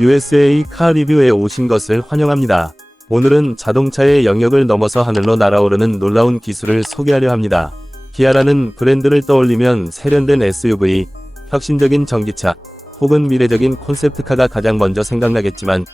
USA 카 리뷰에 오신 것을 환영합니다. 오늘은 자동차의 영역을 넘어서 하늘로 날아오르는 놀라운 기술을 소개하려 합니다. 기아라는 브랜드를 떠올리면 세련된 SUV, 혁신적인 전기차, 혹은 미래적인 콘셉트카가 가장 먼저 생각나겠지만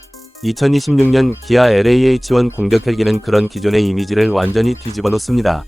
2026년 기아 LAH1 공격 헬기는 그런 기존의 이미지를 완전히 뒤집어 놓습니다.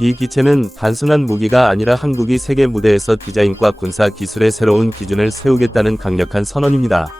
이 기체는 단순한 무기가 아니라 한국이 세계 무대에서 디자인과 군사 기술의 새로운 기준을 세우겠다는 강력한 선언입니다.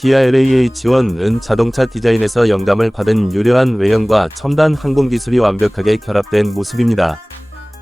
기아 LAH1은 자동차 디자인에서 영감을 받은 유려한 외형과 첨단 항공 기술이 완벽하게 결합된 모습입니다.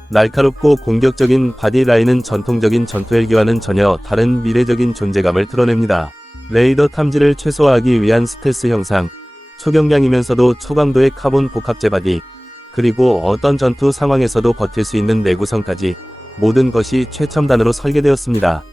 날카롭고 공격적인 바디 라인은 전통적인 전투 헬기와는 전혀 다른 미래적인 존재감을 드러냅니다. 레이더 탐지를 최소화하기 위한 스텔스 형상, 초경량이면서도 초강도의 카본 복합재 바디, 그리고 어떤 전투 상황에서도 버틸 수 있는 내구성까지 모든 것이 최첨단으로 설계되었습니다.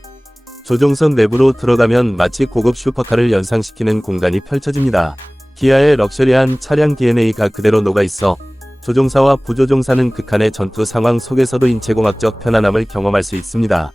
조종석 내부로 들어가면 마치 고급 슈퍼카를 연상시키는 공간이 펼쳐집니다. 기아의 럭셔리한 차량 DNA가 그대로 녹아있어 조종사와 부조종사는 극한의 전투 상황 속에서도 인체공학적 편안함을 경험할 수 있습니다.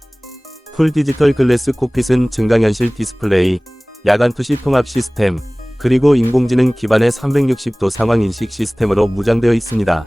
풀 디지털 글래스 콕핏은 증강현실 디스플레이, 야간 투시 통합 시스템, 그리고 인공지능 기반의 360도 상황 인식 시스템으로 무장되어 있습니다.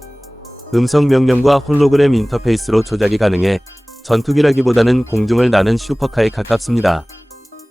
음성 명령과 홀로그램 인터페이스로 조작이 가능해 전투기라기보다는 공중을 나는 슈퍼카에 가깝습니다.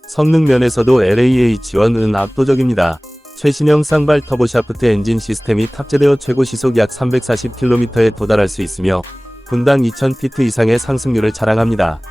성능 면에서도 LAH1은 압도적입니다. 최신형 쌍발 터보샤프트 엔진 시스템이 탑재되어 최고 시속 약 340km에 도달할 수 있으며 분당 2000피트 이상의 상승률을 자랑합니다.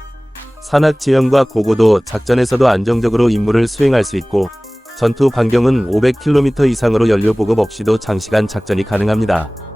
산악 지형과 고고도 작전에서도 안정적으로 임무를 수행할 수 있고 전투 반경은 500km 이상으로 연료 보급 없이도 장시간 작전이 가능합니다.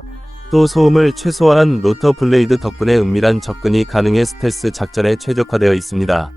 또 소음을 최소화한 로터 블레이드 덕분에 은밀한 접근이 가능해 스텔스 작전에 최적화되어 있습니다.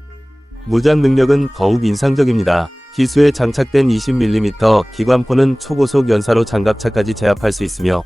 무장 능력은 더욱 인상적입니다. 기수에 장착된 20mm 기관포는 초고속 연사로 장갑차까지 제압할 수 있으며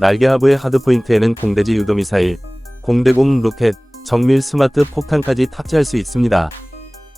날개 하부의 하드포인트에는 공대지 유도미사일, 공대공 로켓, 정밀 스마트 폭탄까지 탑재할 수 있습니다.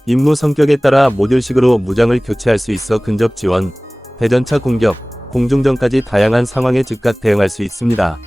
임무 성격에 따라 모듈식으로 무장을 교체할 수 있어 근접 지원, 대전차 공격, 공중전까지 다양한 상황에 즉각 대응할 수 있습니다.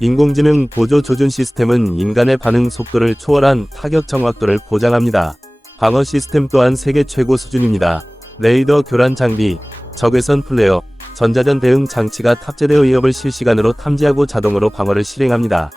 인공지능 보조 조준 시스템은 인간의 반응 속도를 초월한 타격 정확도를 보장합니다. 방어 시스템 또한 세계 최고 수준입니다. 레이더 교란 장비, 적외선 플레어, 전자전 대응 장치가 탑재되어 위협을 실시간으로 탐지하고 자동으로 방어를 실행합니다.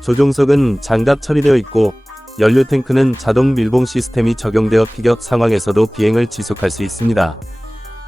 조종석은 장갑 처리되어 있고 연료 탱크는 자동 밀봉 시스템이 적용되어 피격 상황에서도 비행을 지속할 수 있습니다.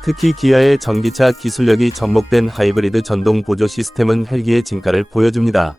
특히 기아의 전기차 기술력이 접목된 하이브리드 전동 보조 시스템은 헬기의 진가를 보여줍니다.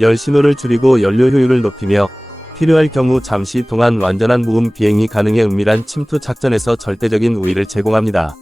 열 신호를 줄이고 연료 효율을 높이며 필요할 경우 잠시 동안 완전한 무음 비행이 가능해 은밀한 침투 작전에서 절대적인 우위를 제공합니다.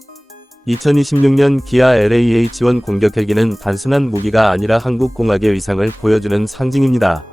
2026년 기아 LAH1 공격 헬기는 단순한 무기가 아니라 한국 공학의 위상을 보여주는 상징입니다.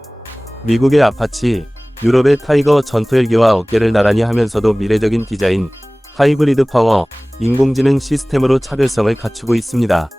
미국의 아파치, 유럽의 타이거 전투 헬기와 어깨를 나란히 하면서도 미래적인 디자인, 하이브리드 파워, 인공지능 시스템으로 차별성을 갖추고 있습니다.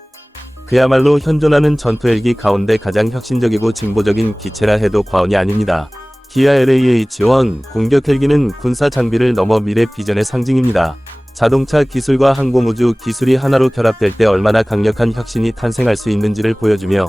그야말로 현존하는 전투 헬기 가운데 가장 혁신적이고 진보적인 기체라 해도 과언이 아닙니다. 기아 LAH1 공격 헬기는 군사 장비를 넘어 미래 비전의 상징입니다. 자동차 기술과 항공우주 기술이 하나로 결합될 때 얼마나 강력한 혁신이 탄생할 수 있는지를 보여주며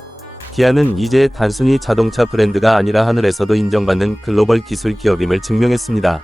기아는 이제 단순히 자동차 브랜드가 아니라 하늘에서도 인정받는 글로벌 기술 기업임을 증명했습니다.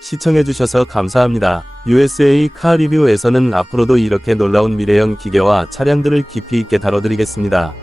시청해주셔서 감사합니다. USA 카 리뷰에서는 앞으로도 이렇게 놀라운 미래형 기계와 차량들을 깊이 있게 다뤄드리겠습니다.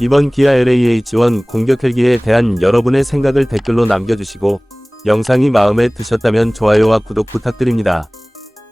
이번 기아 LAH1 공격 헬기에 대한 여러분의 생각을 댓글로 남겨주시고 영상이 마음에 드셨다면 좋아요와 구독 부탁드립니다.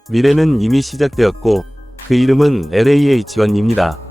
미래는 이미 시작되었고 그 이름은 LAH1입니다.